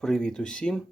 Привіт усім!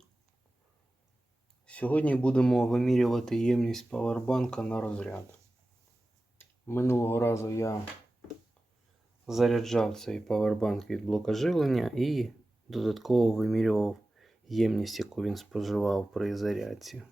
Сьогодні будемо вимірювати ємність павербанка на розряд. Минулого разу я заряджав цей павербанк від блока живлення і додатково вимірював ємність, яку він споживав при зарядці.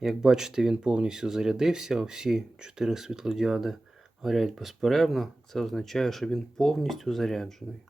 Як бачите, він повністю зарядився, всі 4 світлодіади горять безперервно. Це означає, що він повністю заряджений.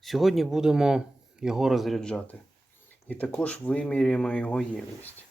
Сьогодні будемо його розряджати. І також виміряємо його ємність.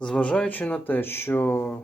Зважаючи на те, що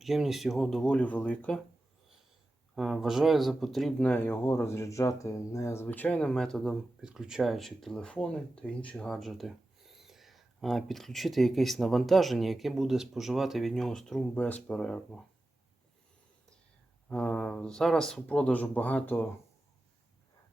ємність його доволі велика, е, вважаю за потрібне його розряджати не звичайним методом, підключаючи телефони та інші гаджети, а підключити якесь навантаження, яке буде споживати від нього струм безперервно. Зараз у продажу багато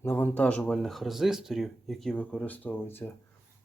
навантажувальних резисторів, які використовуються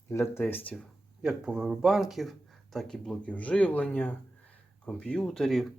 для тестів, як повербанків, так і блоків живлення, комп'ютерів.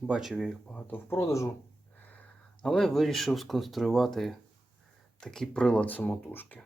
Бачив я їх багато в продажу. Але вирішив сконструювати такий прилад самотужки.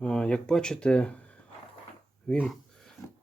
Як бачите, він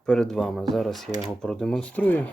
перед вами. Зараз я його продемонструю.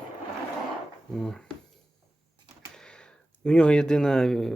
У нього єдина е,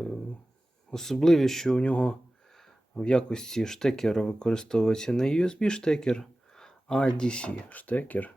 особливість, що у нього в якості штекера використовується не USB штекер, а DC штекер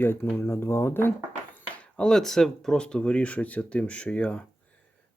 5.0 на 2.1. Але це просто вирішується тим, що я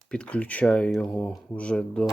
підключаю його вже до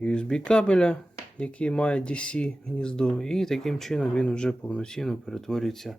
USB кабеля, який має DC гніздо, і таким чином він вже повноцінно перетворюється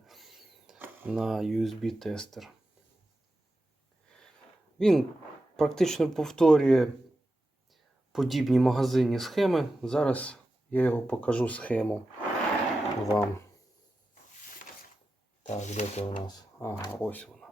на USB-тестер. Він практично повторює подібні магазинні схеми. Зараз я його покажу схему вам. Так, де це у нас? Ага, ось вона.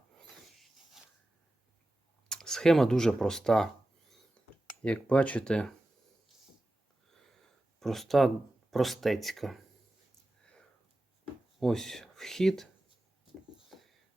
Схема дуже проста. Як бачите, проста, простецька. Ось вхід,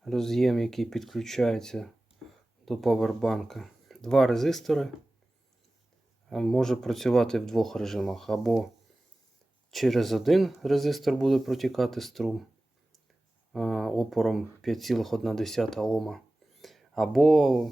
роз'єм, який підключається до павербанка. Два резистори. Може працювати в двох режимах. Або через один резистор буде протікати струм опором 5,1 Ома. Або,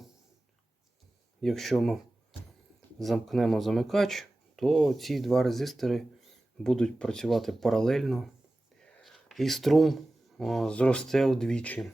якщо ми замкнемо замикач, то ці два резистори будуть працювати паралельно. І струм зросте вдвічі.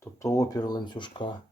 Тобто опір ланцюжка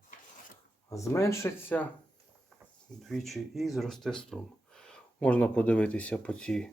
зменшиться вдвічі і зросте струм. Можна подивитися по цій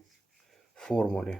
формулі.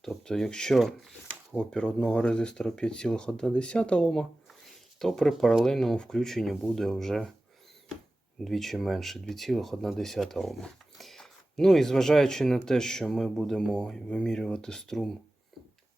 Тобто, якщо опір одного резистора 5,1 Ома, то при паралельному включенні буде вже двічі менше 2,1 Ома. Ну і зважаючи на те, що ми будемо вимірювати струм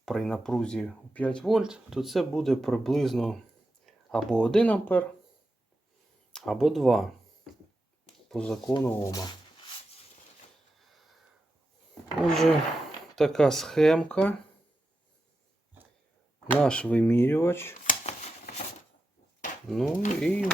при напрузі у 5 вольт, то це буде приблизно або 1 ампер, або 2 по закону Ома. Отже, така схемка. Наш вимірювач. Ну і,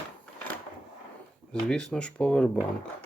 звісно ж, повербанк.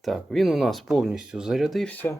Так, він у нас повністю зарядився.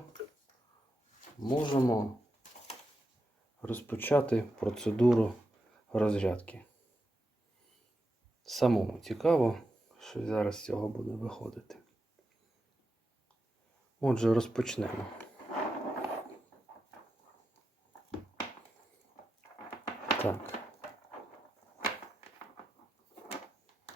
Можемо розпочати процедуру розрядки. Самому цікаво, що зараз з цього буде виходити. Отже, розпочнемо. Так.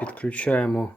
Підключаємо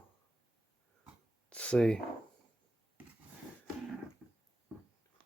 цей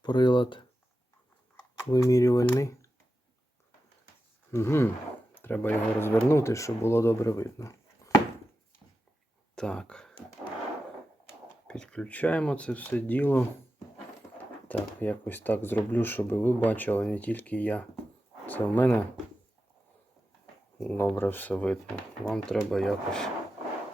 прилад вимірювальний. Угу. Треба його розвернути, щоб було добре видно. Так. Підключаємо це все діло. Так, якось так зроблю, щоб ви бачили, не тільки я. Це в мене добре все видно. Вам треба якось,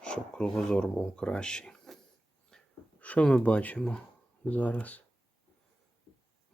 щоб кругозор був кращий. Що ми бачимо зараз?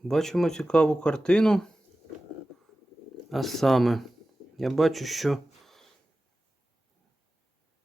Бачимо цікаву картину. А саме, я бачу, що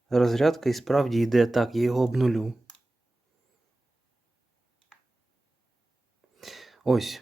розрядка і справді йде так, я його обнулю. Ось.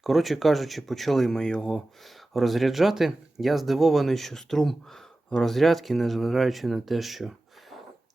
Коротше кажучи, почали ми його розряджати. Я здивований, що струм розрядки, незважаючи на те, що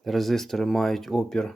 резистори мають опір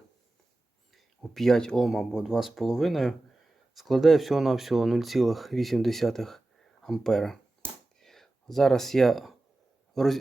у 5 Ом або 2,5, складає всього-навсього 0,8 ампера. Зараз я роз...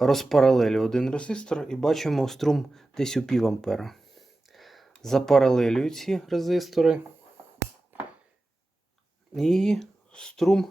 розпаралелю один резистор і бачимо струм десь у пів ампера. Запаралелюю ці резистори. І струм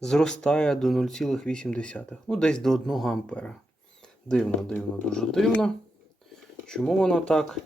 зростає до 0,8. Ну, десь до 1 ампера. Дивно, дивно, дуже дивно. Чому воно так?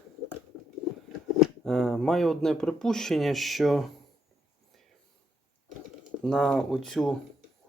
Е, маю одне припущення, що на оцю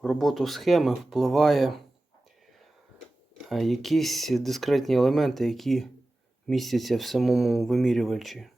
роботу схеми впливає е, якісь дискретні елементи, які містяться в самому вимірювачі. Е,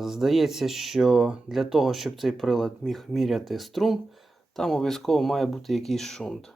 Здається, що для того, щоб цей прилад міг міряти струм, там обов'язково має бути якийсь шунт.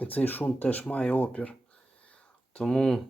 І цей шунт теж має опір. Тому,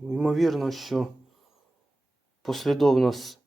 ймовірно, що послідовно з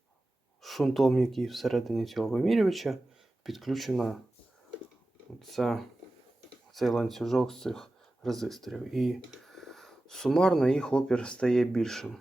шунтом, який всередині цього вимірювача, підключена ця, цей ланцюжок з цих резисторів. І сумарно їх опір стає більшим.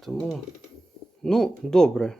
Тому, ну, добре.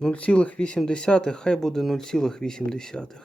0,8, хай буде 0,8.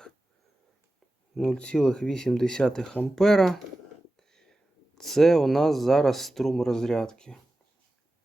0,8 ампера. Це у нас зараз струм розрядки.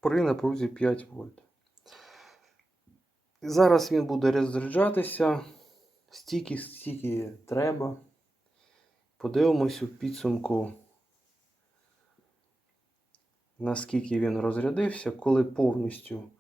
При напрузі 5 вольт. Зараз він буде розряджатися стільки, стільки треба. Подивимось у підсумку, наскільки він розрядився. Коли повністю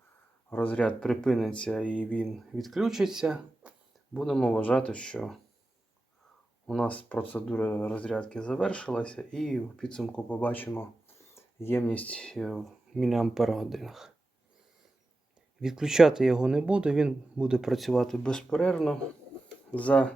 розряд припиниться і він відключиться, будемо вважати, що у нас процедура розрядки завершилася, і в підсумку побачимо ємність міліампер-годинах. Відключати його не буду, він буде працювати безперервно. За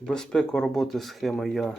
безпеку роботи схеми я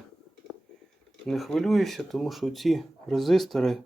не хвилююся, тому що ці резистори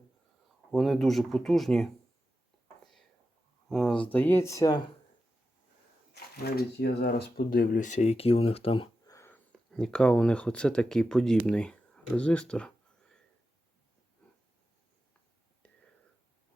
вони дуже потужні. Здається, навіть я зараз подивлюся, які у них там, яка у них оце такий подібний резистор.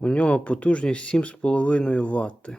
У нього потужність 7,5 Вт.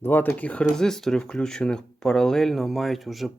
Два таких резистори, включених паралельно, мають вже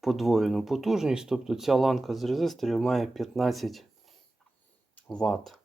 подвоєну потужність. Тобто ця ланка з резисторів має 15 Вт.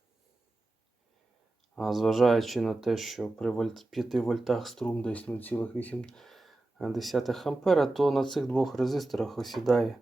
А зважаючи на те, що при 5 вольтах струм десь 0,8 ампера, то на цих двох резисторах осідає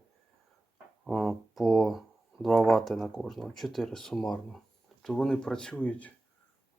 по 2 Вт на кожного, 4 сумарно. Тобто вони працюють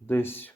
десь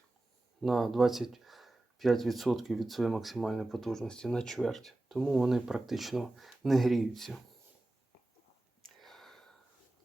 на 25% від своєї максимальної потужності на чверть. Тому вони практично не гріються.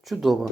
Чудово.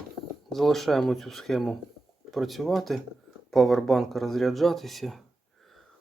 Залишаємо цю схему працювати. Павербанк розряджатися.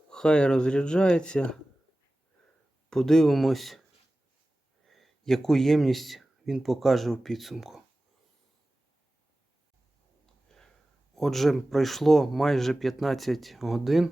Хай розряджається. Подивимось, яку ємність він покаже у підсумку. Отже, пройшло майже 15 годин.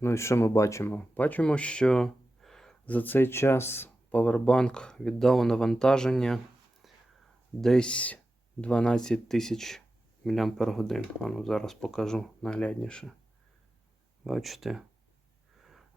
Ну і що ми бачимо? Бачимо, що за цей час Powerbank віддав навантаження десь 12 тисяч мАч. А ну зараз покажу наглядніше. Бачите?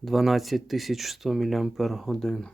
12100 мАч.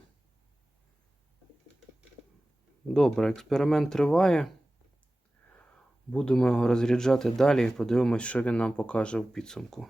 Добре, експеримент триває. Будемо його розряджати далі і подивимось, що він нам покаже в підсумку.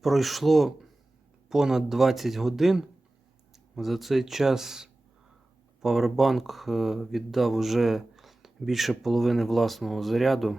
Пройшло понад 20 годин. За цей час Powerbank е, віддав уже більше половини власного заряду.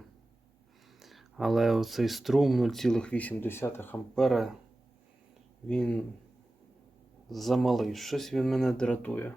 Але оцей струм 0,8 ампера він замалий. Щось він мене дратує.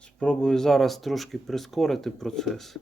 Спробую зараз трошки прискорити процес.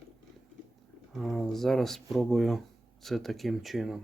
Зараз спробую це таким чином.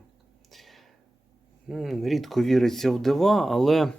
Рідко віриться в дива, але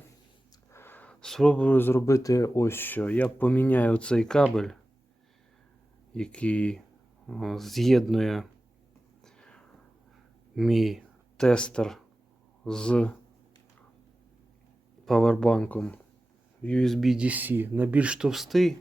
спробую зробити ось що. Я поміняю цей кабель, який з'єднує мій тестер з павербанком USB-DC на більш товстий.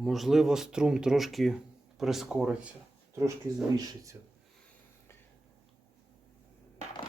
Можливо, струм трошки прискориться, трошки збільшиться.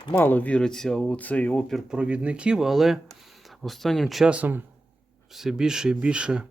Мало віриться у цей опір провідників, але останнім часом все більше і більше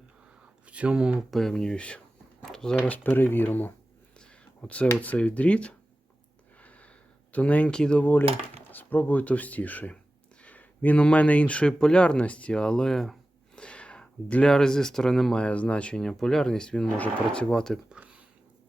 в цьому впевнююсь. То зараз перевіримо. Оце оцей дріт. Тоненький доволі. Спробую товстіший. Він у мене іншої полярності, але для резистора немає значення полярність. Він може працювати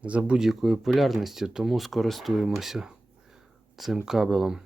за будь-якою полярністю, тому скористуємося цим кабелем.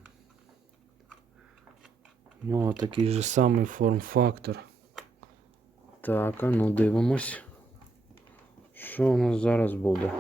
У нього такий же самий форм-фактор. Так, а ну дивимось. Що у нас зараз буде?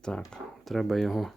Так, треба його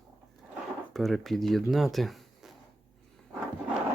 перепід'єднати.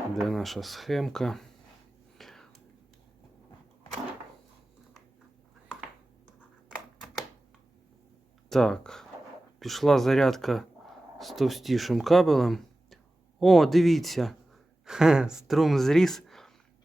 Де наша схемка? Так, пішла зарядка з товстішим кабелем. О, дивіться! Хе, Струм зріс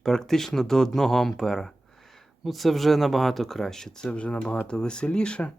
практично до 1 ампера. Ну, це вже набагато краще, це вже набагато веселіше.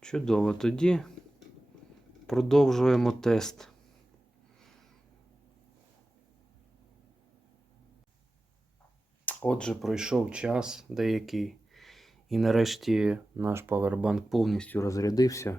Чудово, тоді продовжуємо тест. Отже, пройшов час деякий. І нарешті наш павербанк повністю розрядився.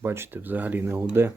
Бачите, взагалі не гуде.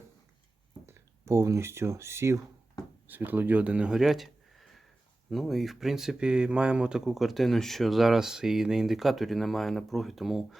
Повністю сів, світлодіоди не горять. Ну і в принципі маємо таку картину, що зараз і на індикаторі немає напруги, тому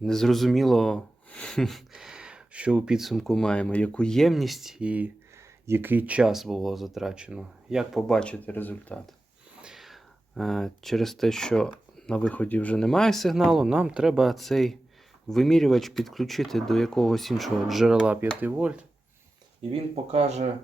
незрозуміло, що у підсумку маємо, яку ємність і який час було затрачено. Як побачити результат? Е, Через те, що на виході вже немає сигналу, нам треба цей вимірювач підключити до якогось іншого джерела 5 вольт. І він покаже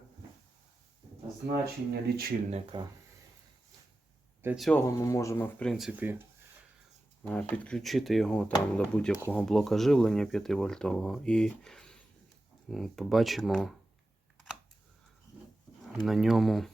значення лічильника. Для цього ми можемо, в принципі, е, підключити його там до будь-якого блока живлення 5 вольтового і побачимо на ньому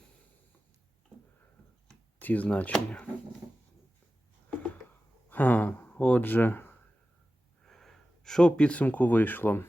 ті значення. А, отже, що в підсумку вийшло?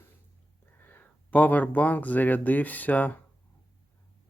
Павербанк зарядився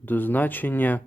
до значення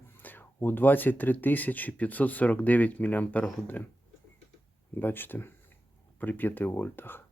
у 23 549 мАч. Бачите, при 5 вольтах.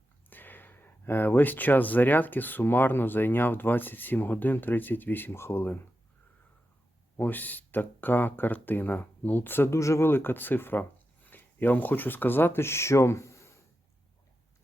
Е, Весь час зарядки сумарно зайняв 27 годин 38 хвилин. Ось така картина. Ну, це дуже велика цифра. Я вам хочу сказати, що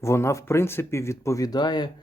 вона, в принципі, відповідає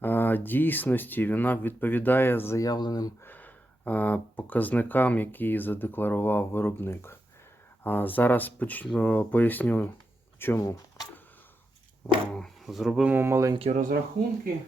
а, дійсності, вона відповідає заявленим а, показникам, які задекларував виробник. А зараз е, поясню чому. Зробимо маленькі розрахунки.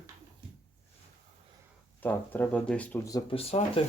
Так, треба десь тут записати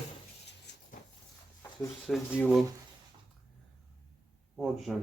це все діло. Отже,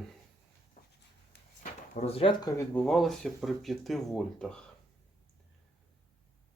розрядка відбувалася при 5 вольтах.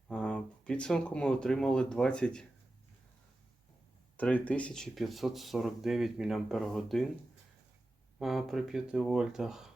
В підсумку ми отримали 23 549 мАч при 5 вольтах.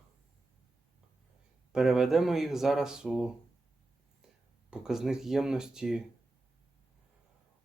Переведемо їх зараз у показник ємності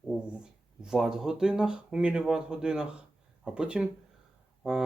у ватт годинах, у міліватт годинах, а потім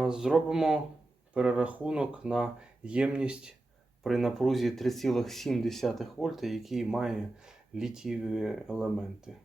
зробимо перерахунок на ємність при напрузі 3,7 вольта, який має літієві елементи.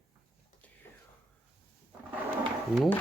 Ну,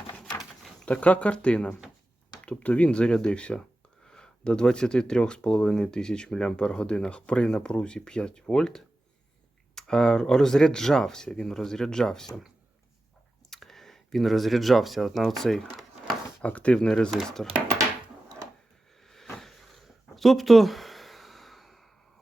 така картина. Тобто він зарядився до 23,5 тисяч мАч при напрузі 5 вольт. Розряджався, він розряджався. Він розряджався на оцей активний резистор. Тобто,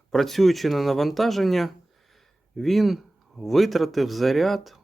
працюючи на навантаження, він витратив заряд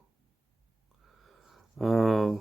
е,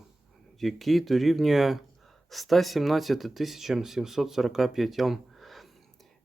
який дорівнює 117 745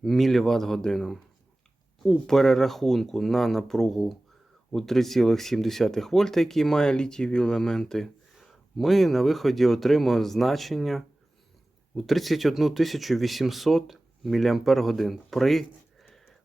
мВт годинам. У перерахунку на напругу у 3,7 вольт, який має літієві елементи, ми на виході отримуємо значення у 31 800 мАч при,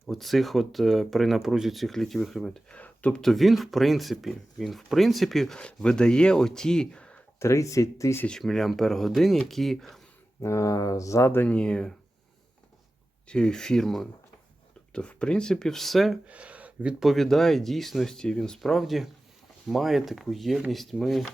оцих от, е, при напрузі цих літієвих елементів. Тобто він, в принципі, він, в принципі, видає оті 30 тисяч мАч, які е, задані цією фірмою. Тобто, в принципі, все відповідає дійсності. Він справді має таку ємність. Ми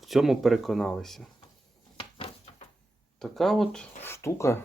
в цьому переконалися. Така от штука.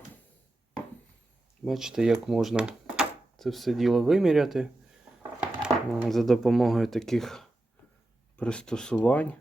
Бачите, як можна це все діло виміряти е, за допомогою таких пристосувань.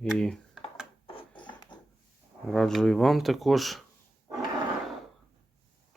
І раджу і вам також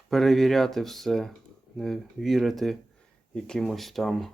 перевіряти все, не вірити якимось там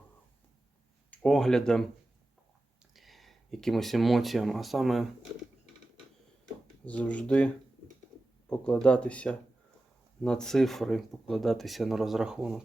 оглядам, якимось емоціям, а саме завжди покладатися на цифри, покладатися на розрахунок.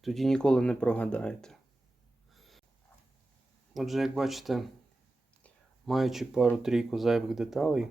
Тоді ніколи не прогадаєте. Отже, як бачите, маючи пару-трійку зайвих деталей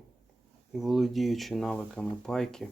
і володіючи навиками пайки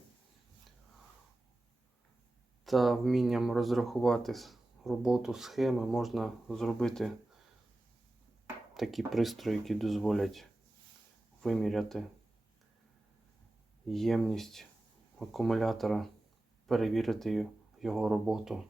та вмінням розрахувати роботу схеми, можна зробити такі пристрої, які дозволять виміряти ємність акумулятора, перевірити його роботу.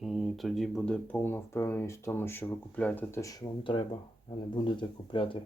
І тоді буде повна впевненість в тому, що ви купляєте те, що вам треба, а не будете купляти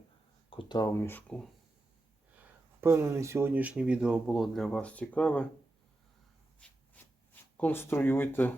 кота в мішку. Впевнений, сьогоднішнє відео було для вас цікаве. Конструюйте,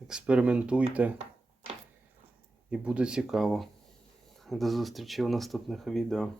експериментуйте і буде цікаво. До зустрічі у наступних відео.